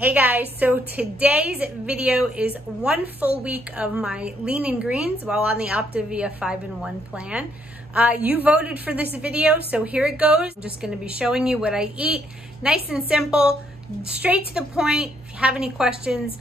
Hey guys, so today's video is one full week of my lean and greens while on the Optavia 5-in-1 plan. Uh, you voted for this video, so here it goes. I'm just gonna be showing you what I eat. Nice and simple, straight to the point. If you have any questions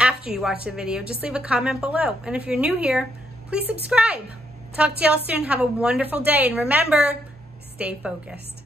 after you watch the video, just leave a comment below. And if you're new here, please subscribe. Talk to y'all soon. Have a wonderful day. And remember, stay focused.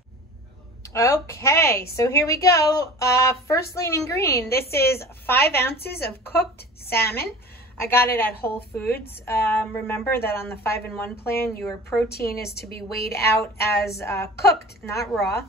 Okay, so here we go. Uh, first lean and green. This is five ounces of cooked salmon. I got it at Whole Foods. Um, remember that on the five in one plan, your protein is to be weighed out as uh, cooked, not raw.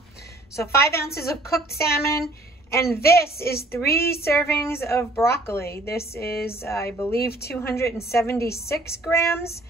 So five ounces of cooked salmon. And this is three servings of broccoli. This is, I believe, 276 grams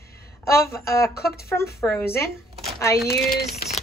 of uh, cooked from frozen. I used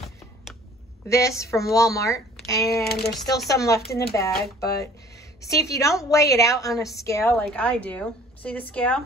this from Walmart and there's still some left in the bag, but see if you don't weigh it out on a scale like I do, see the scale?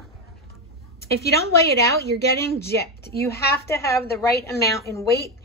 If you don't weigh it out, you're getting gypped. You have to have the right amount in weight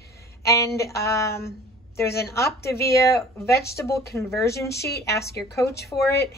and um, there's an Optavia vegetable conversion sheet. Ask your coach for it.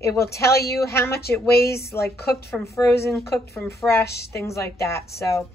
It will tell you how much it weighs, like cooked from frozen, cooked from fresh, things like that. So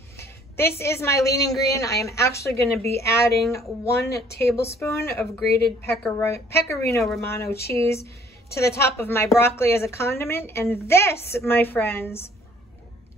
this is my lean and green. I am actually going to be adding one tablespoon of grated pecorino romano cheese to the top of my broccoli as a condiment. And this, my friends,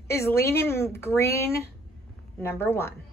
is lean and green number one.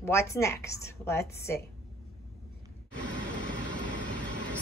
What's next? Let's see.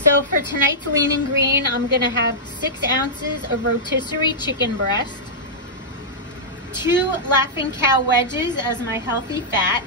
So for tonight's lean and green, I'm gonna have six ounces of rotisserie chicken breast, two Laughing Cow wedges as my healthy fat,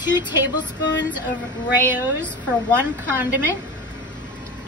two tablespoons of Rao's for one condiment,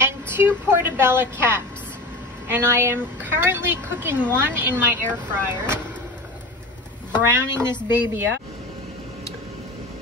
and two portobello caps. And I am currently cooking one in my air fryer, browning this baby up.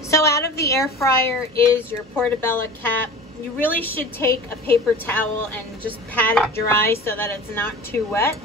So out of the air fryer is your portobello cap. You really should take a paper towel and just pat it dry so that it's not too wet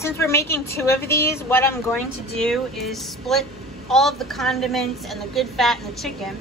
since we're making two of these, what I'm going to do is split all of the condiments and the good fat in the chicken.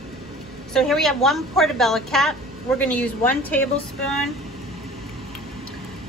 So here we have one portobello cap. We're going to use one tablespoon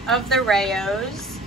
of the Rao's.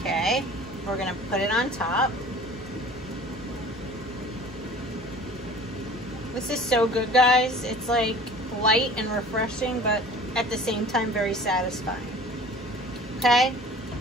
Okay, we're going to put it on top. This is so good, guys. It's like light and refreshing, but at the same time, very satisfying okay?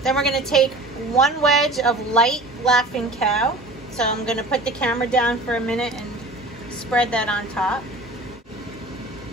Then we're gonna take one wedge of light Laughing Cow. So I'm gonna put the camera down for a minute and spread that on top.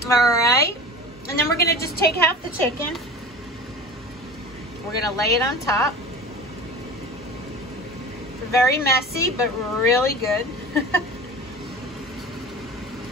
All right, and then we're gonna just take half the chicken. We're gonna lay it on top. Very messy, but really good.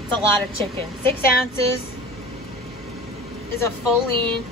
it's a lot of chicken. Six ounces is a full lean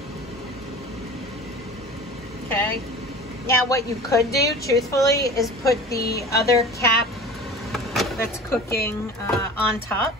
okay? Now what you could do, truthfully, is put the other cap that's cooking uh, on top.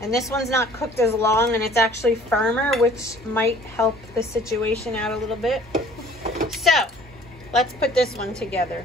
And this one's not cooked as long and it's actually firmer, which might help the situation out a little bit. So, let's put this one together.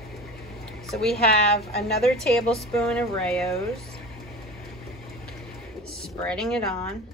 So we have another tablespoon of Rao's. Spreading it on.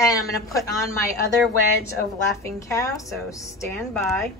And I'm gonna put on my other wedge of Laughing Cow, so stand by.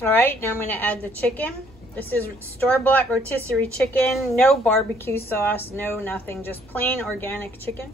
All right, now I'm gonna add the chicken. This is store-bought rotisserie chicken, no barbecue sauce, no nothing, just plain organic chicken.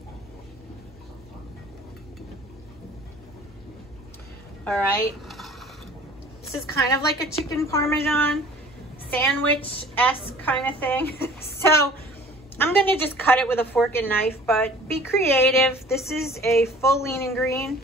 All right, this is kind of like a chicken parmesan sandwich-esque kind of thing. so I'm gonna just cut it with a fork and knife, but be creative. This is a full lean and green.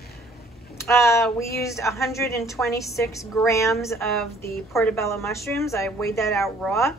Uh, we used 126 grams of the portobello mushrooms. I weighed that out raw.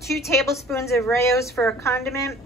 Two tablespoons of Rao's for a condiment.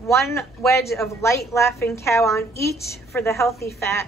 One wedge of light Laughing Cow on each for the healthy fat.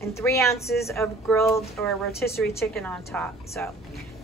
And three ounces of grilled or rotisserie chicken on top. So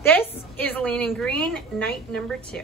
this is lean and green, night number two.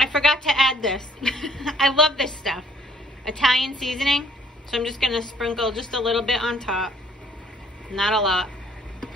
I forgot to add this. I love this stuff. Italian seasoning. So I'm just gonna sprinkle just a little bit on top. Not a lot.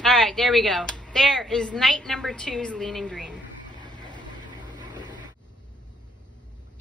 All right, there we go. There is night number two's lean and green.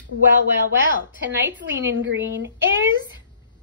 Well, well, well, tonight's lean and green is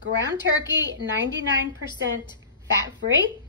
ground turkey, 99% fat-free.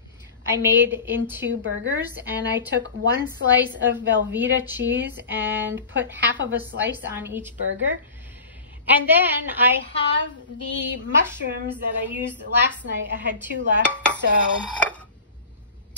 I made into burgers and I took one slice of Velveeta cheese and put half of a slice on each burger. And then I have the mushrooms that I used last night. I had two left, so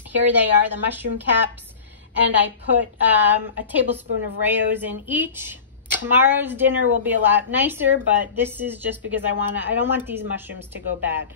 here they are, the mushroom caps. And I put um, a tablespoon of Rao's in each. Tomorrow's dinner will be a lot nicer, but this is just because I want to, I don't want these mushrooms to go bad.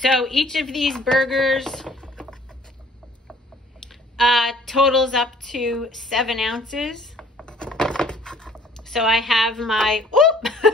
So each of these burgers uh, totals up to seven ounces. So I have my, oop,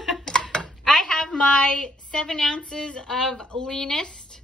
I have my seven ounces of leanest.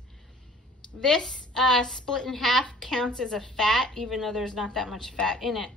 This uh, split in half counts as a fat, even though there's not that much fat in it.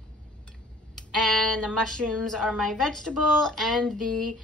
And the mushrooms are my vegetable, and the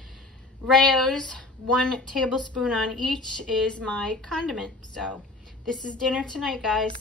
Rao's, one tablespoon on each, is my condiment. So this is dinner tonight, guys.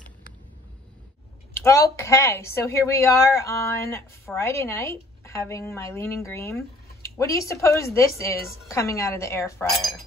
Okay, so here we are on Friday night having my lean and green. What do you suppose this is coming out of the air fryer?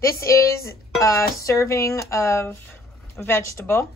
This is a serving of vegetable,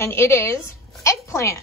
and it is eggplant.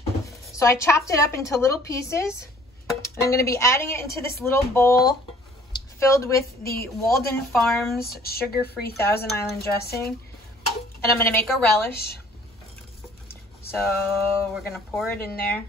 So I chopped it up into little pieces, and I'm gonna be adding it into this little bowl filled with the Walden Farms sugar-free Thousand Island dressing. And I'm gonna make a relish. So we're gonna pour it in there.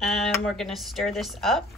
And we're gonna stir this up.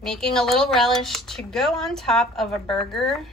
Making a little relish to go on top of a burger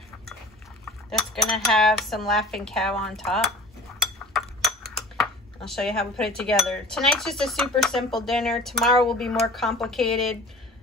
that's gonna have some Laughing Cow on top. I'll show you how we put it together. Tonight's just a super simple dinner. Tomorrow will be more complicated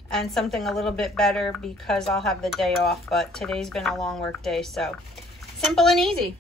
and something a little bit better because I'll have the day off, but today's been a long work day, so simple and easy.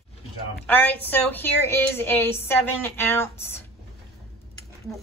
All right, so here is a seven ounce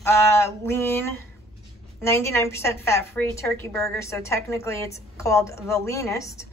uh, lean, 99% fat-free turkey burger. So technically it's called the leanest.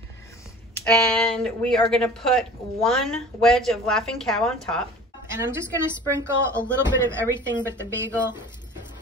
And we are gonna put one wedge of Laughing Cow on top. And I'm just gonna sprinkle a little bit of everything but the bagel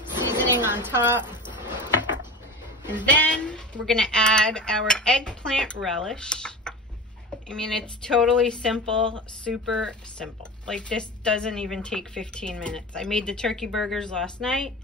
seasoning on top. And then we're gonna add our eggplant relish. I mean, it's totally simple, super simple. Like this doesn't even take 15 minutes. I made the turkey burgers last night.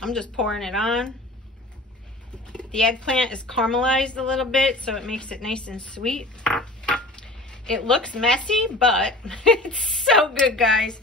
I'm just pouring it on. The eggplant is caramelized a little bit, so it makes it nice and sweet. It looks messy, but it's so good, guys.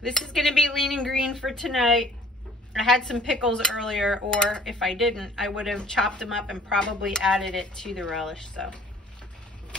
This is gonna be lean and green for tonight. I had some pickles earlier, or if I didn't, I would have chopped them up and probably added it to the relish, so.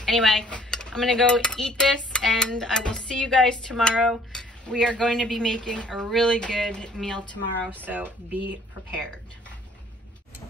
Anyway, I'm gonna go eat this and I will see you guys tomorrow. We are going to be making a really good meal tomorrow, so be prepared.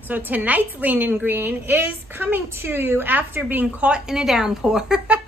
So tonight's Lean and Green is coming to you after being caught in a downpour.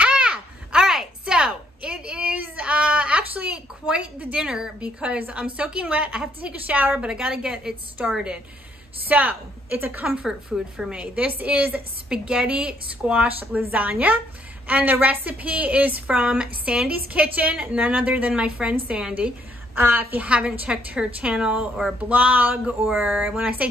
ah! All right, so it is uh, actually quite the dinner because I'm soaking wet. I have to take a shower, but I gotta get it started. So it's a comfort food for me. This is spaghetti squash lasagna. And the recipe is from Sandy's Kitchen, none other than my friend Sandy. Uh, if you haven't checked her channel or blog, or when I say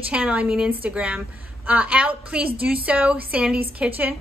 channel, I mean Instagram, uh, out, please do so, Sandy's Kitchen.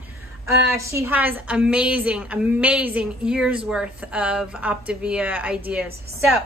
Uh, she has amazing, amazing years worth of Optavia ideas. So, all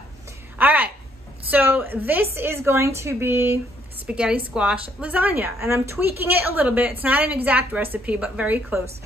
right. So this is going to be spaghetti squash lasagna. And I'm tweaking it a little bit. It's not an exact recipe, but very close.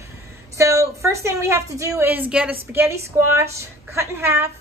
So first thing we have to do is get a spaghetti squash cut in half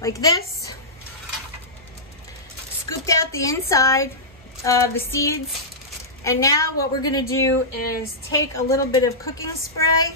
like this. Scooped out the inside of the seeds. And now what we're gonna do is take a little bit of cooking spray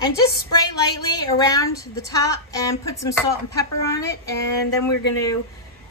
and just spray lightly around the top and put some salt and pepper on it. And then we're gonna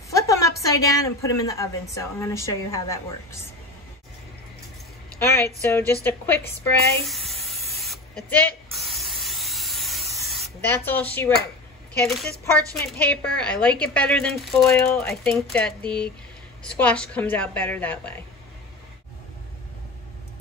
flip them upside down and put them in the oven. So I'm gonna show you how that works. All right, so just a quick spray. That's it. That's all she wrote. Okay, this is parchment paper. I like it better than foil. I think that the squash comes out better that way.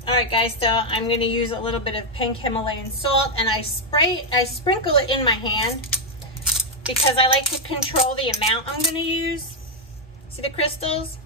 All right, guys, so I'm gonna use a little bit of pink Himalayan salt and I spray, I sprinkle it in my hand because I like to control the amount I'm gonna use. See the crystals?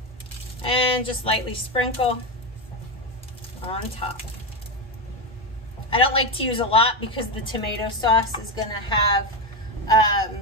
And just lightly sprinkle on top. I don't like to use a lot because the tomato sauce is gonna have um,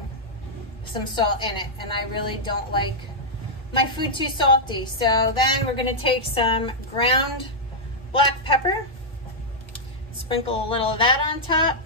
some salt in it and I really don't like my food too salty. So then we're gonna take some ground black pepper, sprinkle a little of that on top,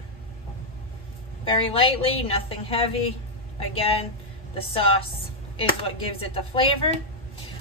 very lightly, nothing heavy. Again, the sauce is what gives it the flavor.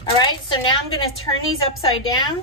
All right, so now I'm gonna turn these upside down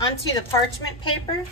onto the parchment paper.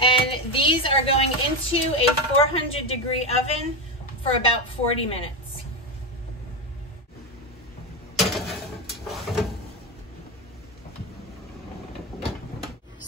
And these are going into a 400 degree oven for about 40 minutes.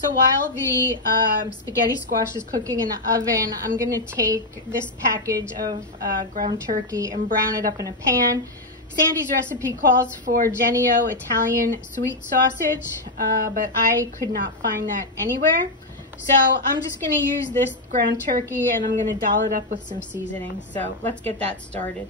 So while the um, spaghetti squash is cooking in the oven, I'm gonna take this package of uh, ground turkey and brown it up in a pan. Sandy's recipe calls for Jennie-O Italian sweet sausage, uh, but I could not find that anywhere. So I'm just gonna use this ground turkey and I'm gonna doll it up with some seasoning. So let's get that started.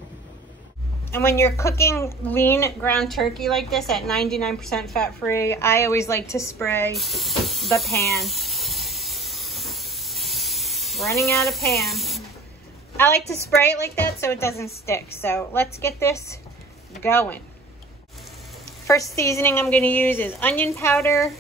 And when you're cooking lean ground turkey like this at 99% fat free, I always like to spray the pan. Running out of pan. I like to spray it like that so it doesn't stick. So let's get this going. First seasoning I'm gonna use is onion powder,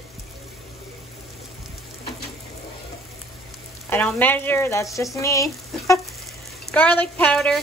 I don't measure, that's just me. Garlic powder.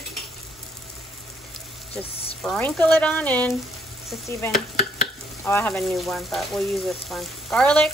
Just sprinkle it on in. Just even, oh, I have a new one, but we'll use this one. Garlic.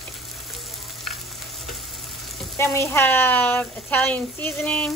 Then we have Italian seasoning,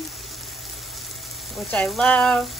which I love.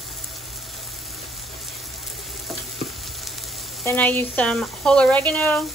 Then I use some whole oregano.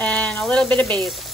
and a little bit of basil.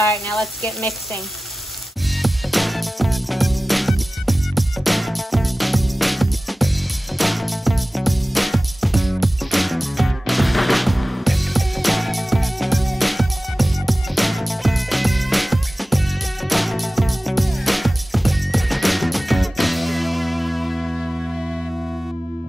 All right, now let's get mixing.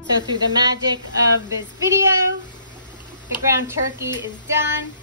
So through the magic of this video. The ground turkey is done.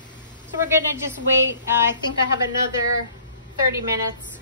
So we're gonna just wait. Uh, I think I have another 30 minutes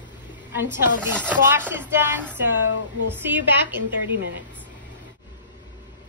until the squash is done. So we'll see you back in 30 minutes.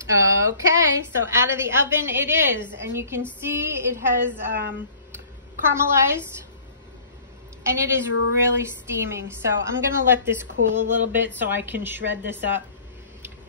Okay, so out of the oven it is. And you can see it has um, caramelized and it is really steaming. So I'm gonna let this cool a little bit so I can shred this up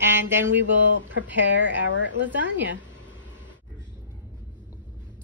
and then we will prepare our lasagna.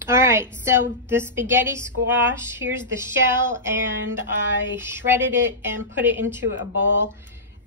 All right, so the spaghetti squash, here's the shell, and I shredded it and put it into a bowl.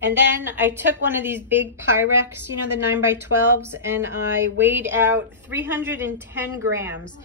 And then I took one of these big Pyrex, you know, the 9 by 12s, and I weighed out 310 grams.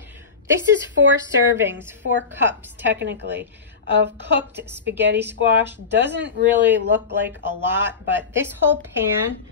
This is four servings, four cups technically, of cooked spaghetti squash. Doesn't really look like a lot, but this whole pan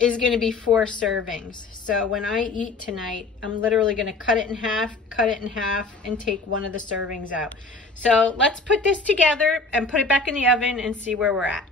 is going to be four servings. So when I eat tonight, I'm literally going to cut it in half, cut it in half, and take one of the servings out. So let's put this together and put it back in the oven and see where we're at.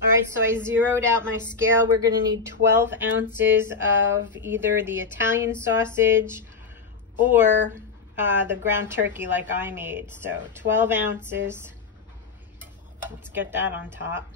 All right, so I zeroed out my scale. We're gonna need 12 ounces of either the Italian sausage or uh, the ground turkey like I made. So 12 ounces. Let's get that on top.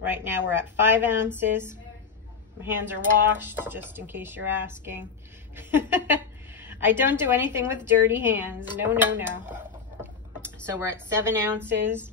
Right now we're at five ounces. My hands are washed, just in case you're asking. I don't do anything with dirty hands. No, no, no. So we're at seven ounces.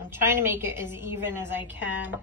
I'm trying to make it as even as I can.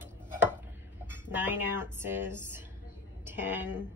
Nine ounces, 10.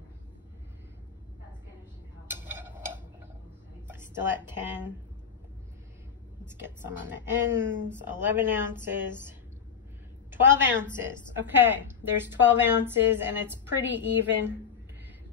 Still at 10 get some on the ends, 11 ounces, 12 ounces. Okay, there's 12 ounces and it's pretty even,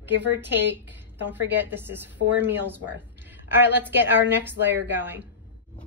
give or take. Don't forget, this is four meals worth. All right, let's get our next layer going.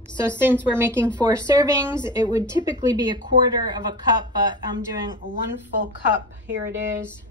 So since we're making four servings, it would typically be a quarter of a cup, but I'm doing one full cup. Here it is.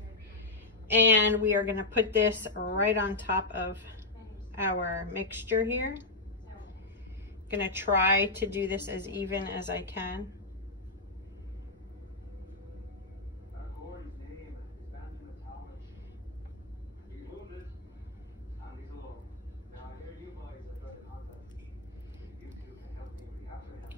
And we are gonna put this right on top of our mixture here. Gonna try to do this as even as I can.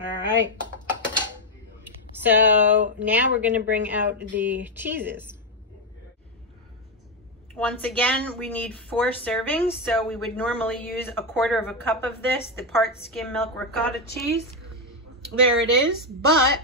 All right. So now we're gonna bring out the cheeses. Once again, we need four servings. So we would normally use a quarter of a cup of this, the part skim milk ricotta cheese. There it is, but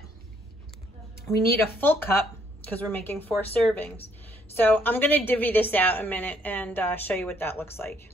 we need a full cup because we're making four servings. So I'm gonna divvy this out a minute and uh, show you what that looks like.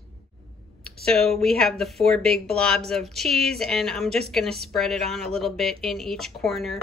So we have the four big blobs of cheese and I'm just gonna spread it on a little bit in each corner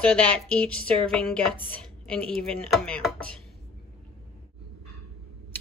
so that each serving gets an even amount.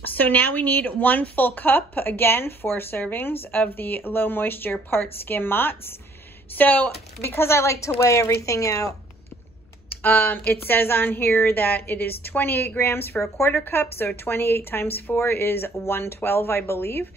So now we need one full cup, again, four servings of the low moisture part skim mozz. So because I like to weigh everything out, um, it says on here that it is 28 grams for a quarter cup. So 28 times four is 112, I believe.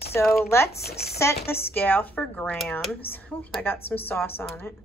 So let's set the scale for grams. Oh, I got some sauce on it.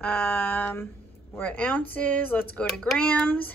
Um, we're at ounces. Let's go to grams.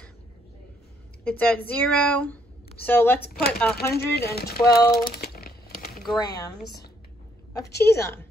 It's at zero. So let's put 112 grams of cheese on.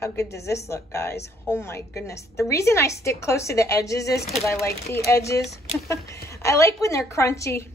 How good does this look, guys? Oh my goodness. The reason I stick close to the edges is because I like the edges. I like when they're crunchy.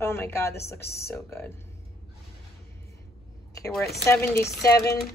Oh my God, this looks so good. Okay, we're at 77.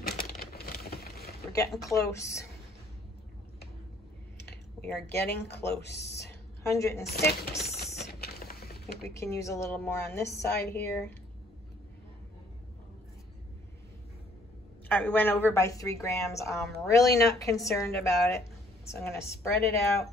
We're getting close. We are getting close. 106. I think we can use a little more on this side here. All right, we went over by three grams. I'm really not concerned about it. So I'm gonna spread it out.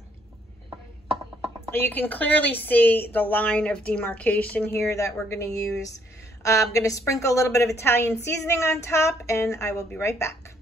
You can clearly see the line of demarcation here that we're gonna use. I'm gonna sprinkle a little bit of Italian seasoning on top and I will be right back.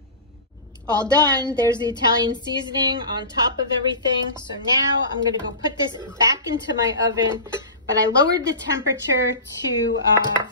All done, there's the Italian seasoning on top of everything. So now I'm gonna go put this back into my oven, but I lowered the temperature to uh,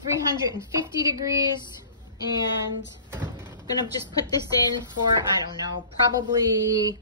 350 degrees and I'm gonna just put this in for, I don't know, probably,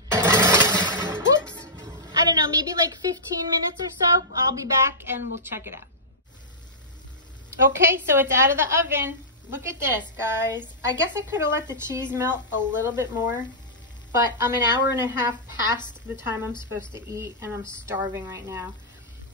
whoops, I don't know, maybe like 15 minutes or so. I'll be back and we'll check it out. Okay, so it's out of the oven. Look at this, guys. I guess I could have let the cheese melt a little bit more, but I'm an hour and a half past the time I'm supposed to eat and I'm starving right now.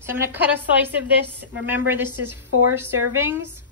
So I'm gonna cut a slice of this. Remember, this is four servings.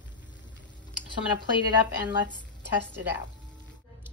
So I'm gonna plate it up and let's test it out.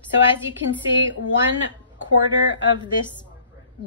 So as you can see, one quarter of this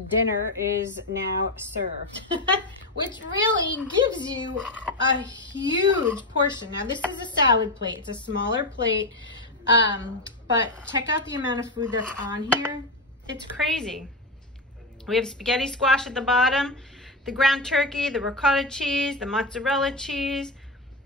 dinner is now served, which really gives you a huge portion. Now this is a salad plate, it's a smaller plate, um, but check out the amount of food that's on here. It's crazy. We have spaghetti squash at the bottom, the ground turkey, the ricotta cheese, the mozzarella cheese,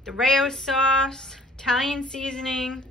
the Rao's sauce, Italian seasoning.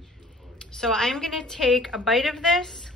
So I'm gonna take a bite of this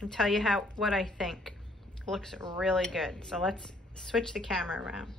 and tell you how what I think. Looks really good. So let's switch the camera around.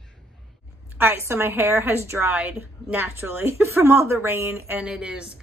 All right, so my hair has dried naturally from all the rain and it is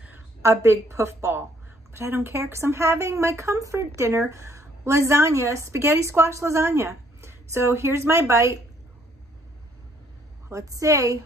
a big puff ball. But I don't care because I'm having my comfort dinner, lasagna, spaghetti squash lasagna. So here's my bite. Let's see.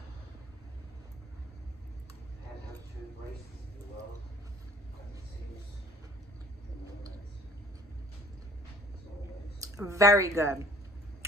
Very good.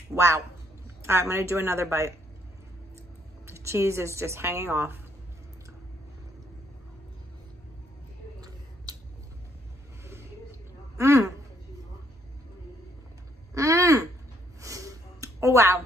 Wow. All right, I'm to do another bite. The cheese is just hanging off. Mmm. Mmm. Oh, wow.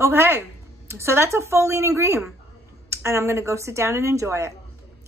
Okay, so that's a full lean and green. And I'm to go sit down and enjoy it.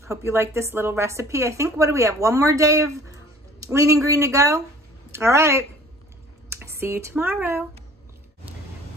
Hope you like this little recipe. I think, what do we have? One more day of lean and green to go? All right. See you tomorrow.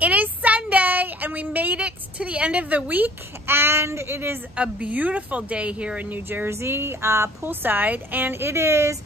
It is Sunday and we made it to the end of the week and it is a beautiful day here in New Jersey, uh, poolside, and it is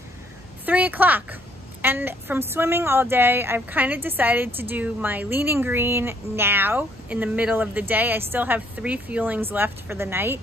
three o'clock. And from swimming all day, I've kind of decided to do my leaning green now in the middle of the day. I still have three fuelings left for the night.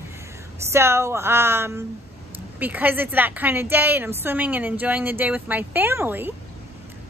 So um, because it's that kind of day and I'm swimming and enjoying the day with my family,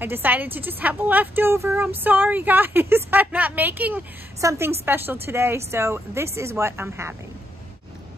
I decided to just have a leftover. I'm sorry, guys. I'm not making something special today, so this is what I'm having.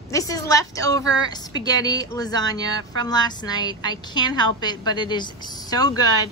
This is leftover spaghetti lasagna from last night. I can't help it, but it is so good.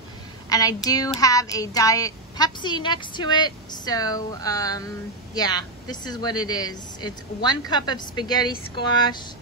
And I do have a Diet Pepsi next to it. So, um, yeah, this is what it is. It's one cup of spaghetti squash,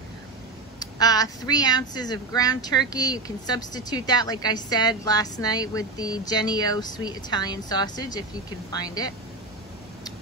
uh, three ounces of ground turkey. You can substitute that, like I said last night, with the Jennie-O sweet Italian sausage, if you can find it.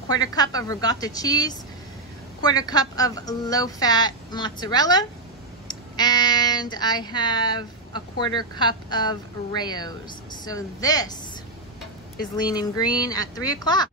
Quarter cup of ricotta cheese, quarter cup of low-fat mozzarella, and I have a quarter cup of Rao's. So this is lean and green at three o'clock.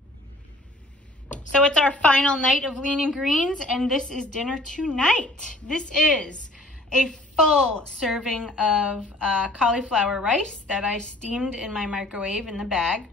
So it's our final night of lean and greens, and this is dinner tonight. This is a full serving of uh, cauliflower rice that I steamed in my microwave in the bag.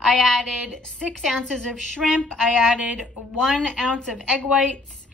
I added six ounces of shrimp. I added one ounce of egg whites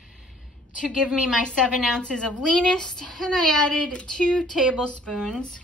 to give me my seven ounces of leanest. And I added two tablespoons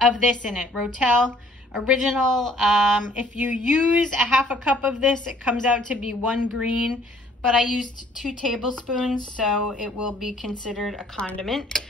of this in it, Rotel Original. Um, if you use a half a cup of this, it comes out to be one green but I used two tablespoons, so it will be considered a condiment.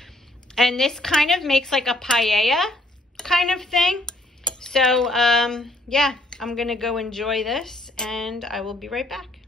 And this kind of makes like a paella kind of thing. So, um, yeah, I'm to go enjoy this, and I will be right back.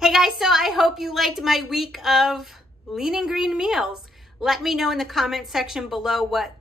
Hey guys, so I hope you liked my week of lean and green meals. Let me know in the comment section below what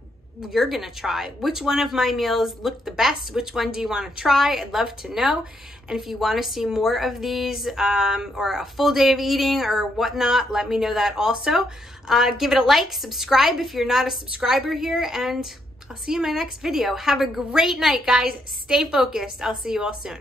you're gonna try. Which one of my meals looked the best? Which one do you wanna try? I'd love to know. And if you wanna see more of these um, or a full day of eating or whatnot, let me know that also. Uh, give it a like, subscribe if you're not a subscriber here, and I'll see you in my next video. Have a great night, guys. Stay focused. I'll see you all soon.